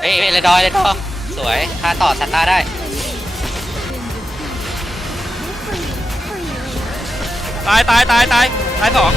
เอ้ยเลยดอยเลยดอสวยคาต่อสตาร์ได้ตายตายตายตายตายสอง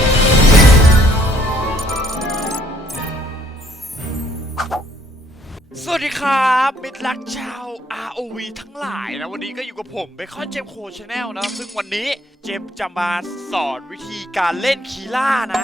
สวัสดีครับมิตรรักชาว ROV ทั้งหลายนะ วันนี้ก็อยู่กับผมเบคอนเจมโคชแนลนะ ซึ่งวันนี้เจมจะมาสอนวิธีการเล่นคีล่านะ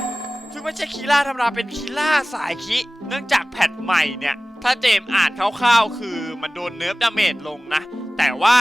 ซึ่งไม่ใช่คีล่าธรรมดาเป็นคีล่าสายคิ เนื่องจากแพทใหม่เนี่ย ถ้าเจมอ่านคร่าวๆ คือมันโดนเนิร์ฟดาเมจลงนะ แต่ว่า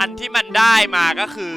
อันที่มันได้มาก็คือ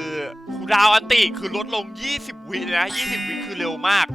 คูดาวอันติคือลดลง 20 วินะ 20 วิคือเร็วมาก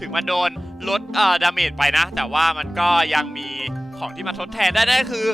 ถึงมันโดนลดเอ่อดาเมจไปนะ แต่ว่ามันก็ยังมีของที่มาทดแทนได้นั่นคือ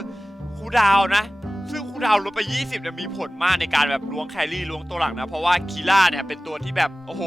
คูดาวนะ ซึ่งคูดาวลดไป 20เนี่ยมีผลมากในการแบบล้วงแครี่ล้วงตัวหลังนะ เพราะว่าคีล่าเนี่ยเป็นตัวที่แบบโอ้โห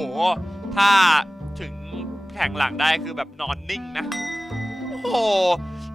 ถ้าถึงแข่งหลังได้คือแบบนอนนิ่งนะ โอ้โห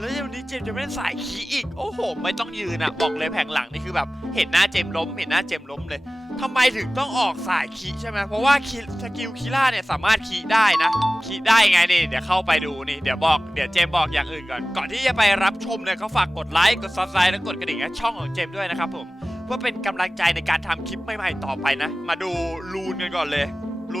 แล้ววันนี้เจมจะไม่เล่นสายคีอีก โอ้โห ไม่ต้องยืนอะบอกเลยแผงหลังนี่คือแบบ เห็นหน้าเจมล้ม เห็นหน้าเจมล้มเลยทำไมถึงต้องออกสายคีใช่ไหมเพราะว่าคีสกิลคีล่าเนี่ยสามารถคีได้นะคีได้ไงนี่ เดี๋ยวเข้าไปดูนี่ เดี๋ยวบอก เดี๋ยวเจมบอกอย่างอื่นก่อน ก่อนที่จะไปรับชมเนี่ยก็ฝากกดไลค์ กดซับสไครต์และกดกระดิ่งให้ช่องของเจมด้วยนะครับผมเพื่อเป็นกำลังใจในการทำคลิปใหม่ๆต่อไปนะ มาดูรูนกันก่อนเลย รู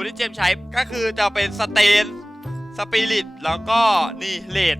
นที่เจมใช้ก็คือจะเป็นสเตน สปิริต แล้วก็นี่เลด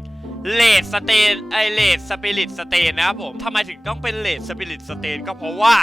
เลดสเตนไอเลดสปิริตสเตนนะครับผมทำไมถึงต้องเป็นเลดสปิริตสเตนก็เพราะว่า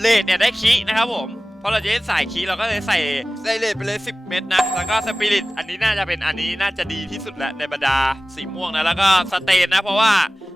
เลดเนี่ยได้คีนะครับผมเพราะเราจะใส่คีเราก็เลยใส่ใส่เลดไปเลย 10 เม็ดนะ แล้วก็สปิริตอันนี้น่าจะเป็นอันนี้น่าจะดีที่สุดแล้วในบรรดาสีม่วงนะ แล้วก็สเตนนะ เพราะว่า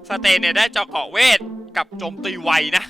สเตนเนี่ยได้เจาะเกาะเวทกับโจมตีไวนะ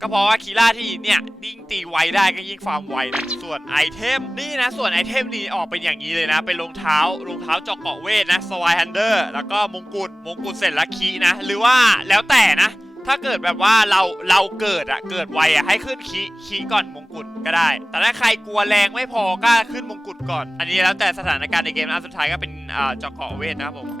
ก็เพราะว่าคีร่าที่เนี่ยยิ่งตีไวได้ก็ยิ่งฟาร์มไวนะส่วนไอเทมนี่นะส่วนไอเทมนี่ออกเป็นอย่างนี้เลยนะ เป็นรองเท้ารองเท้าเจาะเกาะเวทนะสวายฮันเดอร์แล้วก็มงกุฎมงกุฎเสร็จแล้วคีนะ หรือว่าแล้วแต่นะ ถ้าเกิดแบบว่าเราเราเกิดอะเกิดไวอะให้ขึ้นคีคีก่อนมงกุฎก็ได้ แต่ถ้าใครกลัวแรงไม่พอก็ขึ้นมงกุฎก่อน อันนี้แล้วแต่สถานการณ์ในเกมนะสุดท้ายก็เป็นอ่าเจาะเกาะเวทนะครับผมเ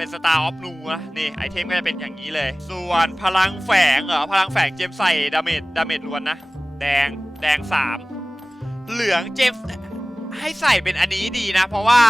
ป็นสตาร์ออฟนูนะนี่ไอเทมก็จะเป็นอย่างนี้เลย ส่วนพลังแฝงเหรอพลังแฝงเจมใส่ดาเมจดาเมจล้วนนะ แดงแดง 3 เหลืองเจมให้ใส่เป็นอันนี้ดีนะ เพราะว่า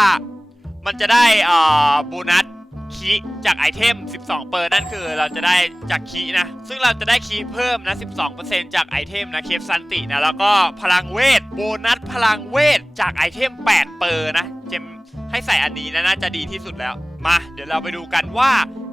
มันจะได้อ่าโบนัส คีจากไอเทม 12 เปอร์นั่นคือเราจะได้จากคีนะ ซึ่งเราจะได้คีเพิ่มนะ 12%จากไอเทมนะเคฟซันตินะ แล้วก็พลังเวท โบนัสพลังเวทจากไอเทม 8 เปอร์นะ เจมให้ใส่อันนี้นะน่าจะดีที่สุดแล้ว มา เดี๋ยวเราไปดูกันว่า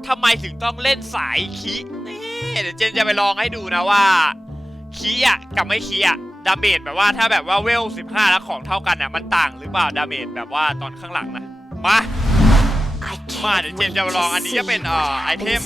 ทำไมถึงต้องเล่นสายคีนี่เดี๋ยวเจมจะไปลองให้ดูนะว่าคีอะกับไม่คีอะดาเมจแบบว่าถ้าแบบว่าเวล 15 แล้วของเท่ากันอะมันต่างหรือเปล่าดาเมจแบบว่าตอนข้างหลังนะ มา มาเดี๋ยวเจมส์จะลองอันนี้จะเป็นเอ่อไอเทม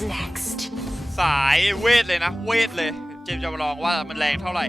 สายเวทเลยนะ เวทเลย เจมส์จะมาลองว่ามันแรงเท่าไหร่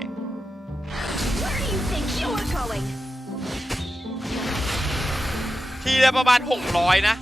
ทีละประมาณ 600 นะ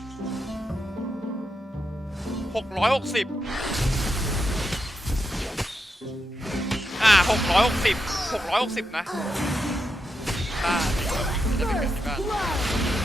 660 อ่า 660 660 นะค่าจะเป็นแบบนี้บ้าง A little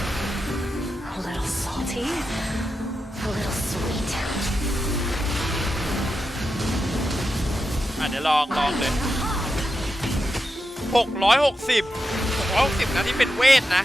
salty, a little sweet. อะเดี๋ยวลองลองเลย 660 660 นะที่เป็นเวทนะ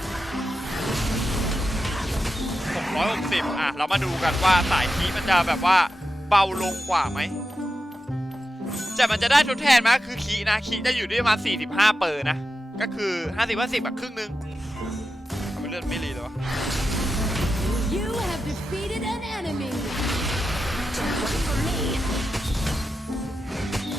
660 อะ เรามาดูกันว่าสายคีมันจะแบบว่าเบาลงกว่าไหมแต่มันจะได้ทดแทนมาคือคีนะคีจะอยู่ที่ประมาณ45 เปอร์นะ ก็คือ 50 50แบบครึ่งนึงทำไมเลือดไม่รีเลยวะ You have defeated an enemy.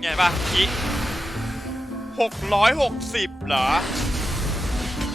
ไงป่ะคีหกร้อยหกสิบเหรอ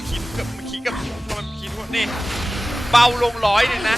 คีเกับคีกับทำไมคีทุกนี่เบาลงร้อยหนึ่งนะ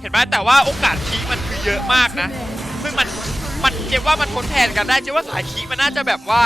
เห็นไหมแต่ว่าโอกาสคีมันคือเยอะมากนะ ซึ่งมันมันเจมว่ามันทดแทนกันได้เจมว่าสายคีมันน่าจะแบบว่า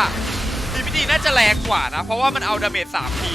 ดีพีดีน่าจะแรงกว่านะ เพราะว่ามันเอาดาเมจสามที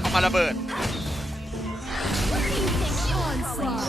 เอามาระเบิด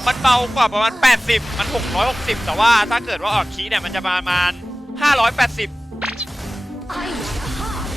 มันเบากว่าประมาณ 80 มัน 660 แต่ว่าถ้าเกิดว่าออกคีเนี่ยมันจะประมาณ 580 I want a hug.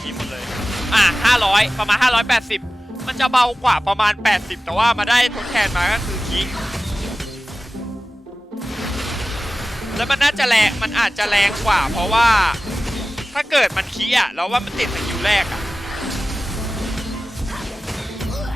คีหมดเลยอะ500 ประมาณ 580 มันจะเบากว่าประมาณ 80 แต่ว่ามาได้ทดแทนมาก็คือคีแล้วมันน่าจะแรงมันอาจจะแรงกว่า เพราะว่าถ้าเกิดมันคีอะแล้วว่ามันติดสกิลแรกอะ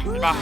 เห็นปะ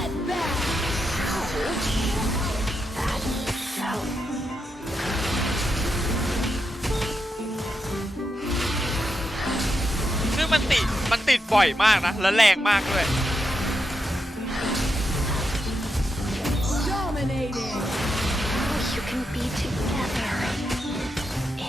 มันติดมันติดบ่อยมากนะ และแรงมากด้วย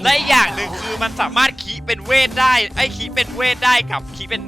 และอีกอย่างหนึ่งคือมันสามารถคีเป็นเวทได้ ไอ้คีเป็นเวทได้กับคีเป็น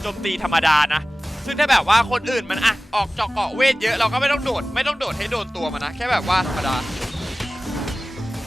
โจมตีธรรมดานะ ซึ่งถ้าแบบว่าคนอื่นมันอะออกเจาะเกาะเวทเยอะเราก็ไม่ต้องโดด ไม่ต้องโดดให้โดนตัวมันนะ แค่แบบว่าธรรมดา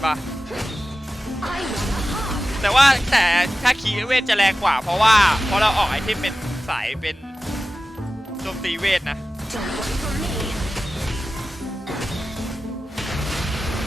ปะ แต่ว่าแต่ถ้าคีเวทจะแรงกว่า เพราะว่าเพราะเราออกไอเทมเป็นสายเป็นโจมตีเวทนะ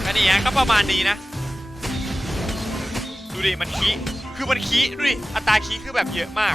อันนี้ก็ประมาณนี้นะ ดูดิมันคีคือมันคีดูดิอัตราคีคือแบบเยอะมาก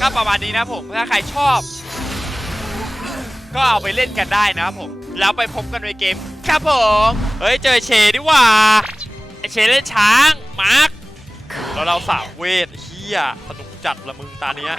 ก็ประมาณนี้นะผมถ้าใครชอบ ก็เอาไปเล่นกันได้นะครับผม แล้วไปพบกันในเกม ครับผม เฮ้ยเจอเชดีกว่า ไอเชเล่นช้าง มาร์คแล้วเราสาวเวทเฮียสนุกจัดละมึงตาเนี้ย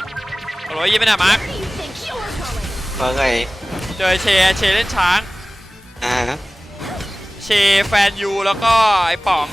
เอาไว้ยิ้มไปนะมาร์ค Where do you think you're going? ว่าไงเจอเชเชเล่นช้าง อ่า เชแฟนยูแล้วก็ไอป๋อง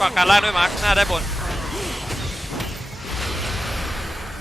ฝากการล่างด้วยมาร์คหน้าได้บน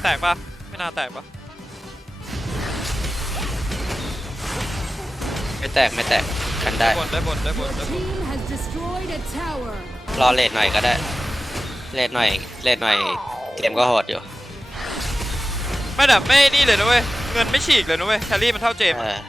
แตกปะไม่น่าแตกปะไม่แตกไม่แตกกันได้ได้บนได้บนได้บน Your ได้บน team has destroyed a tower. รอเลทหน่อยก็ได้เลทหน่อยเลทหน่อยเกมก็โหดอยู่ไม่แบบไม่นี่เลยนะเว้ยเงินไม่ฉีกเลยนะเว้ยแคลรี่มันเท่าเจมส์เออะอ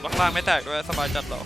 โอ้ล่างๆไม่แตกด้วยสบายจัดเรา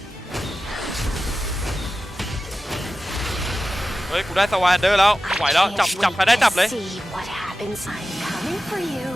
เฮ้ย กูได้สวายเดอร์แล้วไม่ไหวแล้ว จับจับใครได้จับเลย See what happens. I'm coming for you.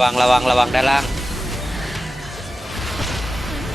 ระวังระวังระวังด้านล่าง An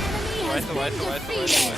enemy has สวย been สวยสวยสวย defeated.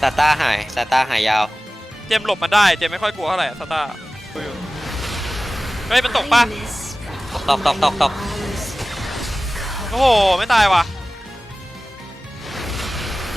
ซาต้าหายซาต้าหายยาว เจมส์หลบมันได้ เจมส์ไม่ค่อยกลัวเท่าไหร่สตาร์ดูอยู่เฮ้ย มันตกปะ I miss ตกตกตกตก arms. โอ้โห ไม่ตายว่ะ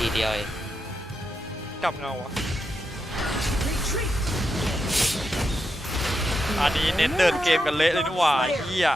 ทีเดียวเองกลับเงาว่ะอันนี้เน้นเดินเกมกันเละเลยนี่หว่าเฮีย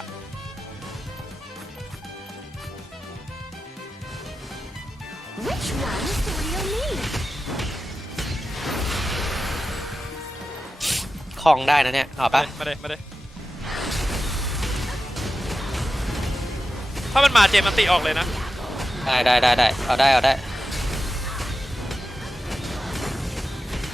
Which one is the real me? คลองได้นะเนี่ยเอาปะมาเลยมาเลยถ้ามันมาเจมส์มันติออกเลยนะ ได้ได้ได้ได้เอาได้เอาได้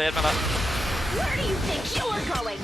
เวทเลสมาแล้ว Where do you think you're going?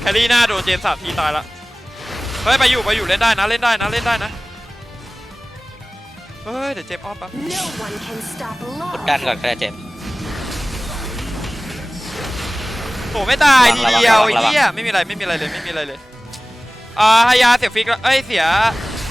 แครี่หน้าโดนเจมส์สามทีตายละเฮ้ยไปอยู่ไปอยู่เล่นได้นะเล่นได้นะเล่นได้นะเฮ้ยเดี๋ยวเจมส์อ้อมปะ No one can stop กด love. ดันก่อนก็ได้เจมส์โอ้ไม่ตายทีเดียวระวังระวังเฮียไม่มีอะไรไม่มีอะไรเลยไม่มีอะไรเลยอ่าฮายาเสียฟิกแล้วเอ้ยเสีย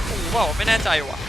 โอ้โหบอกว่าไม่แน่ใจว่ะ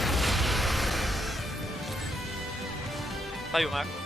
ตายอยู่มาก An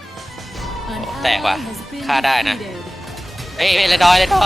แตกว่ะ ally has been ฆ่าได้นะ defeated. เอ้ยเอ้ยเลยดอยเลยดอ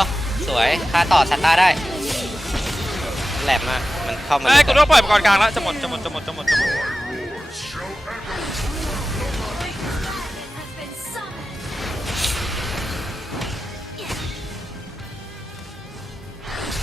สวยฆ่าต่อซาต้าได้แหลมมากมันเข้ามาเอ้ยกูต้องปล่อยมังกรกลางแล้วจะหมดจะหมดจะหมดจะหมดจะหมด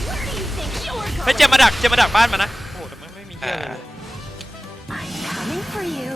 Where do you think you're เฮ้ย going? เจมมาดักเจมมาดักบ้านมานะโอ้โหแต่มันไม่มีเฮียอะไรเลย I'm coming for you.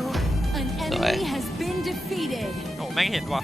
An enemy has been defeated. โอ้แม่งเห็นว่ะ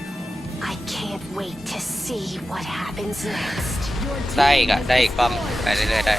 I can't wait to see what happens next. Your team ได้อีกอะ has ได้อีกป้อม destroyed ไปเรื่อยๆได้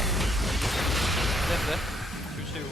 เล่นเลยชิว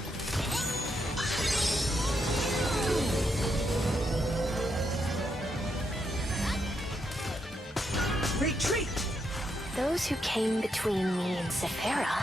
Those who came between me and Sephira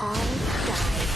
all died.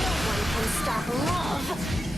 No one can stop love.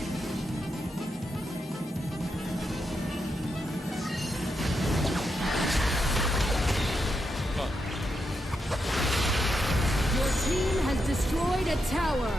a tower.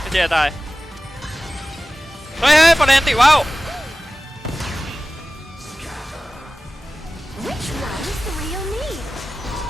ไอ้เจตาย เฮ้ยเฮ้ยประเด็นติว่าว Which one is the real me?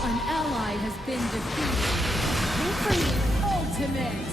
An ally has been defeated. Wait for me. Ultimate.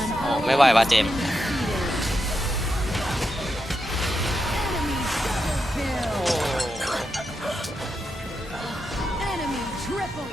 An ไม่ไหวว่ะเจมส์ has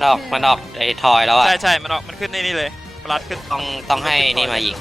double kill. Enemy triple นอกมันออก kill. ไอ้ทอยแล้วอะ ใช่ใช่มันออกมันขึ้นในนี่เลยมันรัดขึ้นต้องต้องให้นี่มายิง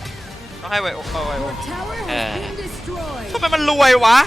ต้องให้ไวโอเอาไวโอ Your tower has Uh. been destroyed. ทำไมมันรวยวะ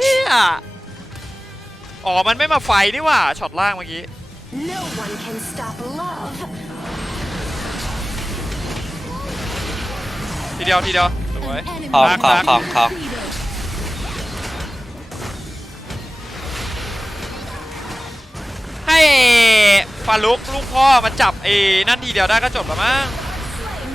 เฮียอ๋อมันไม่มาไฟนี่หว่าช็อตล่างเมื่อกี้ No one can stop love. ทีเดียวทีเดียวสวย An enemy ของ has ของ been ของของ defeated. ให้ ฟาลุกลูกพ่อมาจับไอ้นั่นทีเดียวได้ก็จบแล้วมั้ง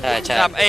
ใช่ใช่จับไอ้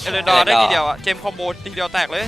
เอเลนดอร์ได้ Elendor ทีเดียวอะเจมส์คอมโบทีเดียวแตกเลย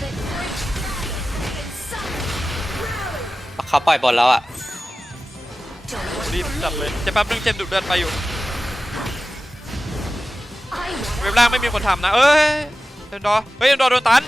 เขาปล่อยบนแล้วอะรีบจับเลยเจะแป๊บนึงเจมส์ดุเดือดไปอยู่ I want เว็บล่างไม่มีคนทำนะเอ้ยเอเลนดอร์เฮ้ยเอเลนดอร์โดนตัน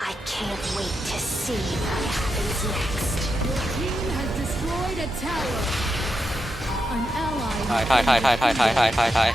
I can't wait to see what happens next. Your team has destroyed a tower. An ally ถอย has ถอยถอยถอยถอยถอยถอยถอยถอย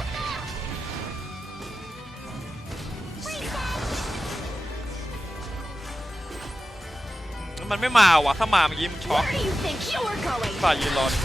มันไม่มาว่ะถ้ามาเมื่อกี้มึงช็อก Where do you think you're going? ฝ่ายยืนรอนี่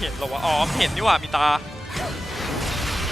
เห็นเหรอวะอ๋อมันเห็นนี่หว่ามีตา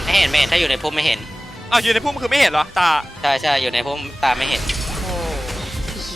ไม่เห็นไม่เห็นถ้าอยู่ในพุ่มไม่เห็นอ้าวยืนในพุ่มคือไม่เห็นเหรอตาใช่ใช่อยู่ในพุ่มตาไม่เห็น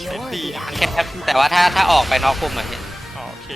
โอ้ You're Maybe. the แค่ apple of แต่ my ว่าถ้าถ้าออกไปนอกพุ่มอะเห็นอ๋อโอเค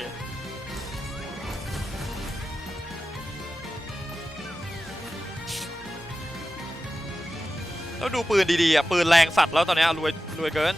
แล้วดูปืนดีๆอะปืนแรงสัตว์แล้วตอนเนี้ยรวยรวยเกิน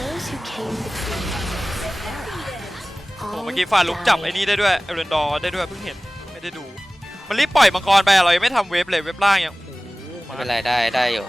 Those who came between me and Sarah. โอ้โห all เมื่อกี้ฟาลุกจับไอ้นี่ได้ด้วยเอเลนดอร์ได้ด้วยเพิ่งเห็นไม่ได้ดู มันรีบปล่อยมังกรไปอะเรายังไม่ทำเวฟเลยเวฟล่างยังโอ้โหไม่มาเป็นไรได้ได้อยู่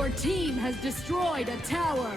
Your team has destroyed a tower.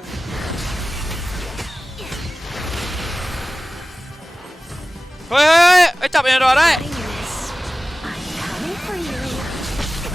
Hey, hey, hey, chụp em rồi đấy.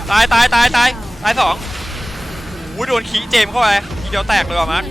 Tai, tai, tai, tai, tai 2. Ui, đồn khí chém เข้าไปทีเดียวแตกเลยว่ะมัน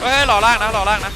เฮ้ยหล่อล่างนะหล่อล่างนะ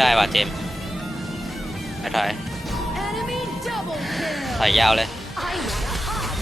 ได้ว่ะเจมส์ถอยถอย Enemy double ถอย kill. ยาวเลย I want a hug.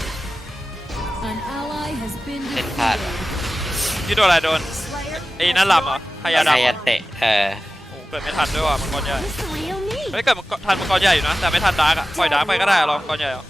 An ally has been Didn't cut. defeated. ที่โดนอะไรโดน Slayer. ไอ้นั่นลำเหรอพยาไฮดำยาเตะเออโอ้เกิดไม่ทันด้วยว่ะมังกรใหญ่ What is the real me? เฮ้ยเกิดมังกรทันมังกรใหญ่อยู่นะแต่ไม่ทันดาร์กอะปล่อยดาร์กไปก็ได้รอมังกรใหญ่เอา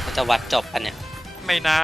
เขาจะวัดจบกันเนี่ยไม่น่า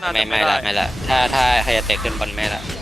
น่าไม่จะไม่ไม่ละได้ไม่ละถ้าถ้าไฮยาเตะขึ้นบนไม่ละไม่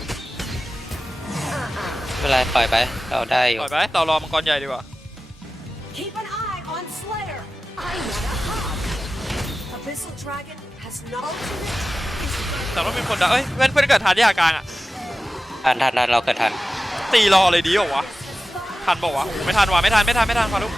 เป็นไรปล่อยไป เราได้อยู่ปล่อยไปเรารอมังกรใหญ่ดีกว่า Keep an eye on Slayer. I want a hug. Abyssal Dragon has not ultimate. Is แต่ต้องมีคนดาเอ้ยเพื่อนเพื่อนเกิดทันที่อากลางอะทันทันทันเราเกิดทันตีรอเลยดีเหรอวะ ทันบอกวะโอ้ไม่ทันว่ะไม่ทันไม่ทันไม่ทันฟาลุก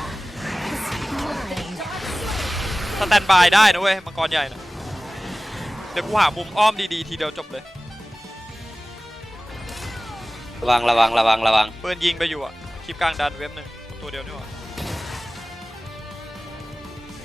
สแตนบายได้นะเว้ยมังกรใหญ่นะเดี๋ยวกูหามุมอ้อมดีๆทีเดียวจบเลย ระวังระวังระวังระวังปืนยิงไปอยู่อะคลิปกลางดันเว็บหนึ่งตัวเดียวนี่หว่า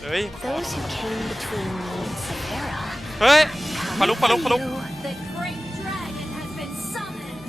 เฮ้ย Those who came between me and Severa. เฮ้ย coming Paluk, paluk, for paluk. you. the great dragon has been summoned.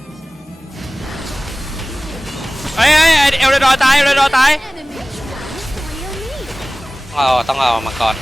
เฮ้ยเฮ้ยเฮ้ยเอลเดอร์ตายเอลเดอร์ตาย Enemy เอาต้องเอามังกร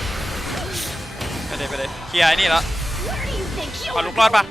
ไปเลยไปเลยเคลียร์ไอ้นี่แล้ว Where do you think you're พาลุกรอดปะ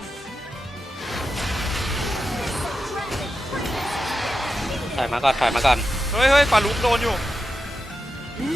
ถอยมาก่อนถอยมาก่อนเฮ้ยเฮ้ยฟาลุกโดนอยู่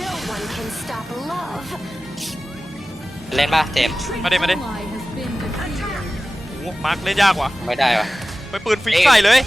No one can stop love. เล่นป่ะเจมส์ มาดิมาดิ Ally has been defeated. โอ้โหมาร์คเล่นยากว่ะไม่ได้วะไปปืนฟิกใส่เลย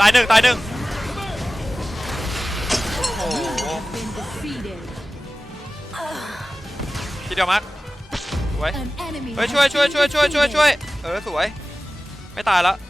ตายหนึ่งตายหนึ่งโอ้โห Been defeated. ทีเดียวมาร์คสวย An enemy เฮ้ย has ช่วยช่วย been ช่วยช่วยช่วย defeated. ช่วยเออสวย ไม่ตายละโอ้โห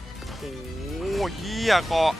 เฮียเกาะ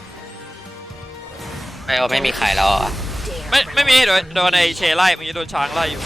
ไอโอไม่มีไข่แล้วเหรอ Dare ไม่ไม่มีโดนโดนไอเชไล่เมื่อกี้โดนช้างไล่อยู่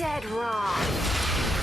Dead wrong.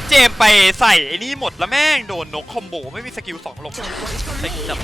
เจมส์ไปใส่ไอ้นี่หมดแล้วแม่งโดนนกคอมโบไม่มีสกิลสองลงเล็กจับ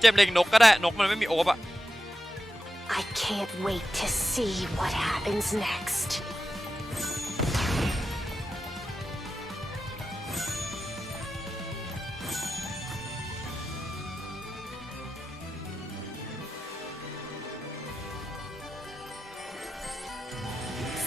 เจมส์เล็งนกก็ได้ นกมันไม่มีโอบอะ I can't wait to see what happens next.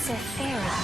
เซเฟรา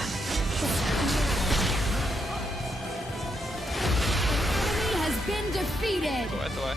Enemy has been defeated. สวยสวย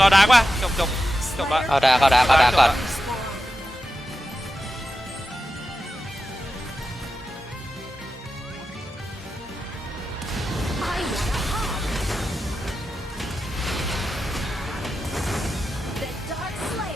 รอดักป่ะจบจบจบละเอาดาเอาดาเอาดาก่อน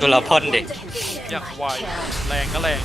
ดูเราพ่นดิอย่างไวแรงก็แรง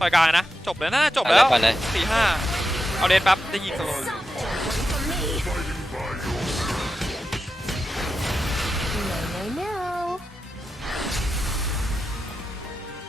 ปล่อยกลางนะ จบเลยนะจบไปเลแล้ยวไปเลย สี่ห้าเอาเลนปั๊บได้ยิงสโลว์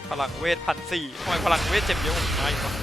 พลังเวทพันสี่ทำไมพลังเวทเจ็บเยอะกว่าผมอีกวะ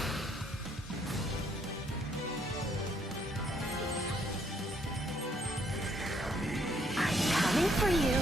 Coming for you.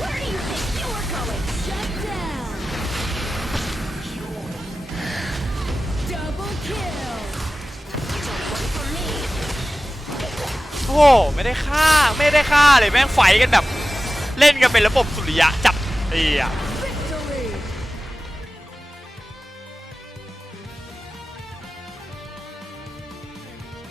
Where do you think you were going? Shut down. Double kill. โอ้โหไม่ได้ฆ่า ไม่ได้ฆ่าเลยแม่งไฟกันแบบ เล่นกันเป็นระบบสุริยะจัดไอ้อ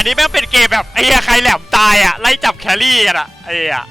อันนี้แม่งเป็นเกมแบบไอ้เหี้ยใครแหลมตายอะไล่จับแครี่กันอะไอ้อะ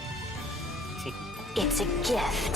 It's a gift.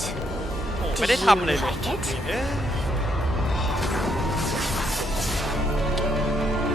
โอ้โหไม่ได้ทำเลยเลย Like it? เอ๊ะ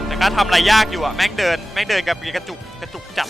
แต่ก็ทำอะไรยากอยู่อะแม่งเดินแม่งเดินกับกระจุกกระจุกจับ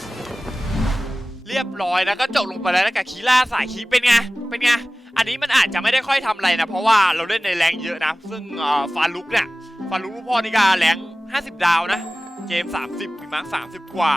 เรียบร้อยแล้วก็จบลงไปแล้วนะกับคีล่าสายคีเป็นไงเป็นไงอันนี้มันอาจจะไม่ได้ค่อยทำอะไรนะ เพราะว่าเราเล่นในแรงเยอะนะ ซึ่งเอ่อฟาลุกเนี่ยฟาลุกลูกพ่อนี่ก็แรง50 ดาวนะ เจมส์30พี่มาร์ค30 กว่า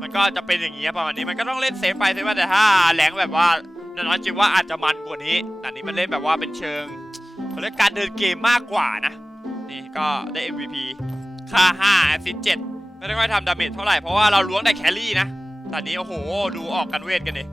มันก็จะเป็นอย่างนี้ประมาณนี้มันก็ต้องเล่นเซฟไปเซฟไปแต่ถ้าแรงแบบว่าน้อยๆจิมว่าอาจจะมันกว่านี้แต่นี้มันเล่นแบบว่าเป็นเชิงเขาเรียกการเดินเกมมากกว่านะ นี่ก็ได้ MVP ค่า5แอสซิสต์7ไม่ได้ค่อยทำดาเมจเท่าไหร่เพราะว่าเราล้วงได้แครี่นะตอนนี้โอ้โหดูออกกันเวทกันดิ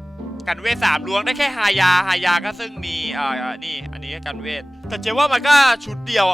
กันเวทสามล้วงได้แค่ฮายาฮายาก็ซึ่งมีเอ่อนี่อันนี้ก็กันเวทแต่เจ๊ว่ามันก็ชุดเดียว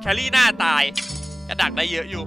แครี่หน้าตายกระดักได้เยอะอยู่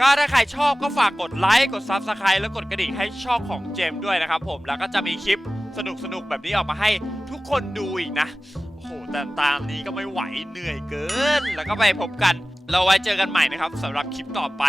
ก็ถ้าใครชอบก็ฝากกดไลค์กด Subscribe แล้วกดกระดิ่งให้ช่องของเจมด้วยนะครับผมแล้วก็จะมีคลิปสนุกๆแบบนี้ออกมาให้ทุกคนดูอีกนะโอ้โหแต่ตามนี้ก็ไม่ไหวเหนื่อยเกิน แล้วก็ไปพบกัน เราไว้เจอกันใหม่นะครับสำหรับคลิปต่อไป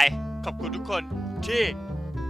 ขอบคุณทุกคนที่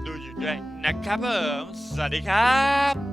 ดูอยู่ด้วยนะครับผมสวัสดีครับ